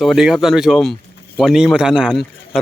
สวัสดีครับท่านผู้ชม วันนี้มาทานอาหาร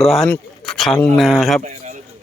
ร้านคังนาครับ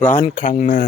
ร้านคังนา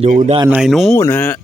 อยู่ด้านในนู้นนะฮะ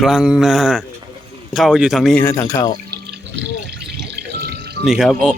คลังนาเข้าอยู่ทางนี้ฮะทางเข้า นี่ครับ โอ้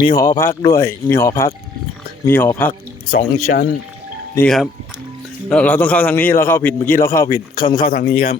มีหอพักด้วย มีหอพัก มีหอพักสองชั้น นี่ครับเราต้องเข้าทางนี้เราเข้าผิดเมื่อกี้เราเข้าผิดเข้าเข้าทางนี้ครับ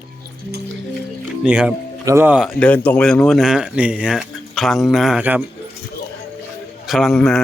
นี่ครับ แล้วก็เดินตรงไปทางนู้นนะฮะนี่ฮะคลังนาครับ คลังนา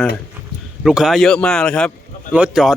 ลูกค้าเยอะมากนะครับรถจอด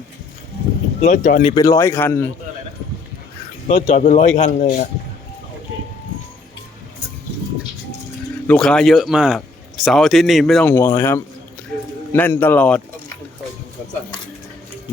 รถจอดนี่เป็นร้อยคันรถจอดเป็นร้อยคันเลยอะลูกค้าเยอะมาก เสาร์อาทิตย์นี่ไม่ต้องห่วงนะครับ แน่นตลอด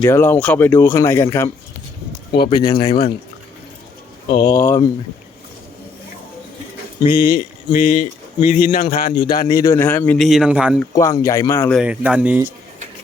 เดี๋ยวเราเข้าไปดูข้างในกันครับ ว่าเป็นยังไงบ้างอ๋อ มีมีมีที่นั่งทานอยู่ด้านนี้ด้วยนะฮะ มีที่นั่งทานกว้างใหญ่มากเลย ด้านนี้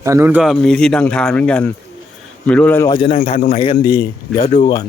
ด้านนู้นก็มีที่นั่งทานเหมือนกัน ไม่รู้เราเราจะนั่งทานตรงไหนกันดี เดี๋ยวดูก่อน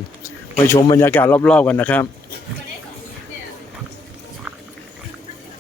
ไปชมบรรยากาศรอบๆกันนะครับ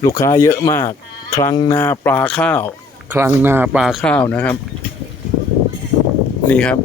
ลูกค้าเยอะมาก คลังนาปลาข้าว คลังนาปลาข้าวนะครับ นี่ครับ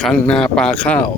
คลังนาปลาข้าว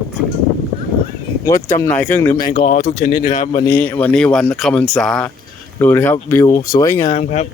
งดจำหน่ายเครื่องดื่มแอลกอฮอล์ทุกชนิดนะครับ วันนี้วันนี้วันเข้าพรรษาดูนะครับวิวสวยงามครับ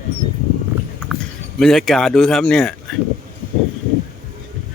บรรยากาศดูครับเนี่ย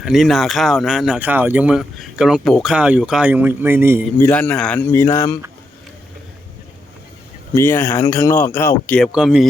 อันนี้นาข้าวนะ นาข้าวยังไม่กำลังปลูกข้าวอยู่ข้าวยังไม่ไม่นี่ มีร้านอาหารมีน้ำมีอาหารข้างนอกข้าวเกรียบก็มี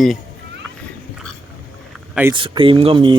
ไอศครีมก็มี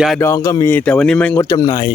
ยาดองก็มีแต่วันนี้ไม่งดจำหน่าย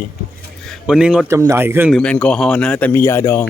วันนี้งดจำหน่ายเครื่องดื่มแอลกอฮอล์นะ แต่มียาดอง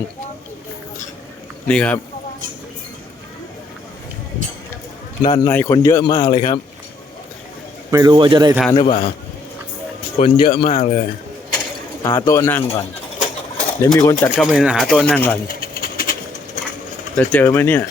นี่ครับ ด้านในคนเยอะมากเลยครับ ไม่รู้ว่าจะได้ทานหรือเปล่า คนเยอะมากเลย หาโต๊ะนั่งก่อน เดี๋ยวมีคนจัดเข้าไปหาโต๊ะนั่งก่อน จะเจอไหมเนี่ย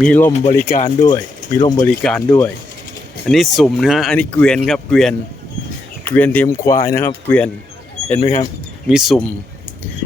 มีร่มบริการด้วย มีร่มบริการด้วย อันนี้สุ่มนะฮะ อันนี้เกวียนครับเกวียน เกวียนเทียมควายนะครับ เกวียนเห็นไหมครับ มีสุ่ม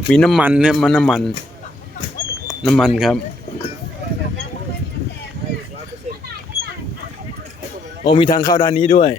มีน้ำมันนะมันน้ำมัน น้ำมันครับโอ้มีทางเข้าด้านนี้ด้วย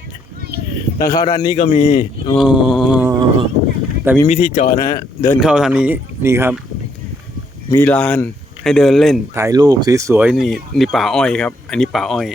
ทางเข้าด้านนี้ก็มีอ๋อแต่มีมิที่จอดนะฮะเดินเข้าทางนี้นี่ครับ มีลานให้เดินเล่นถ่ายรูปสวยๆนี่นี่ป่าอ้อยครับ อันนี้ป่าอ้อย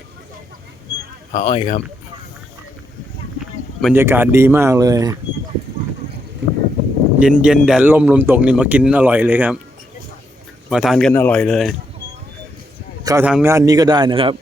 ป่าอ้อยครับ บรรยากาศดีมากเลย เย็นเย็นๆแดดล่มลมตกนี่มากินอร่อยเลยครับ มาทานกันอร่อยเลยเข้าทางด้านนี้ก็ได้นะครับ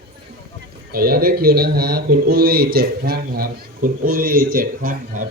ขออนุญาตเรียกคิวนะฮะคุณอุ้ยเจ็ดท่านครับ คุณอุ้ยเจ็ดท่านครับ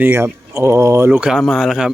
นี่ครับ โอ้ลูกค้ามาแล้วครับ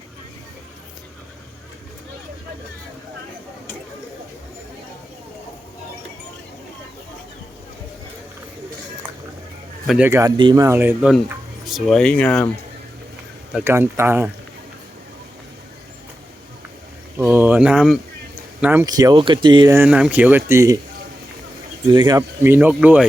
บรรยากาศดีมากเลยต้นสวยงามตะการตา โอ้น้ำน้ำเขียวกระจีนะน้ำเขียวกระจีดูสิครับ มีนกด้วย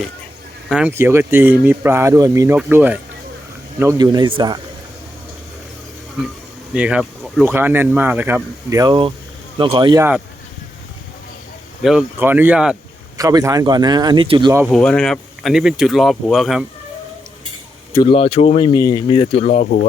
น้ำเขียวกระจีมีปลาด้วย มีนกด้วย นกอยู่ในสระนี่ครับ ลูกค้าแน่นมากเลยครับ เดี๋ยวต้องขออนุญาต เดี๋ยวขออนุญาตเข้าไปทานก่อนนะ อันนี้จุดรอผัวนะครับ อันนี้เป็นจุดรอผัวครับ จุดรอชู้ไม่มี มีแต่จุดรอผัว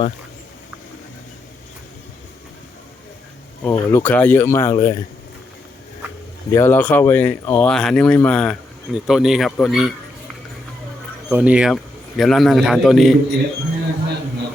โอ้ลูกค้าเยอะมากเลย เดี๋ยวเราเข้าไป อ๋ออาหารยังไม่มา นี่โต๊ะนี้ครับโต๊ะนี้โต๊ะนี้ครับ เดี๋ยวเรานั่งทานโต๊ะนี้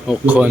หกคน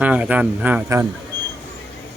ห้าท่านห้าท่านห้าท่าน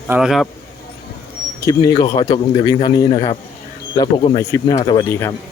เอาละครับ คลิปนี้ก็ขอจบลงแต่เพียงเท่านี้นะครับ แล้วพบกันใหม่คลิปหน้าสวัสดีครับ